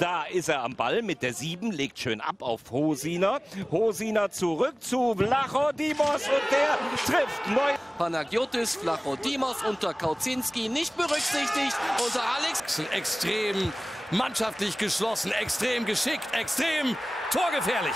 Da ist er am Ball mit der 7, legt schön ab auf Hosiner. Hosiner zurück zu Vlachodimos und der trifft neu. Panagiotis, Flachodimos unter Kauzinski nicht berücksichtigt. Unter Alex. Extrem mannschaftlich geschlossen, extrem geschickt, extrem torgefährlich.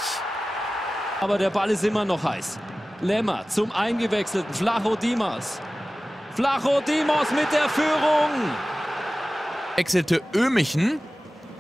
Aber der Ball ist immer noch heiß. Lemmer zum eingewechselten Flachodimos. Flachodimos mit der Führung. Wechselte Ömichen.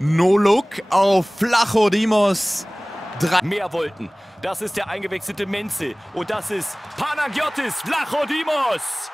No-Look auf Flachodimos. Drei mehr wollten. Das ist der eingewechselte Menzel. Und das ist Panagiotis Vlachodimos.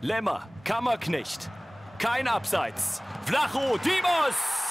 Lemmer, Kammerknecht. Kein Abseits. Vlachodimos!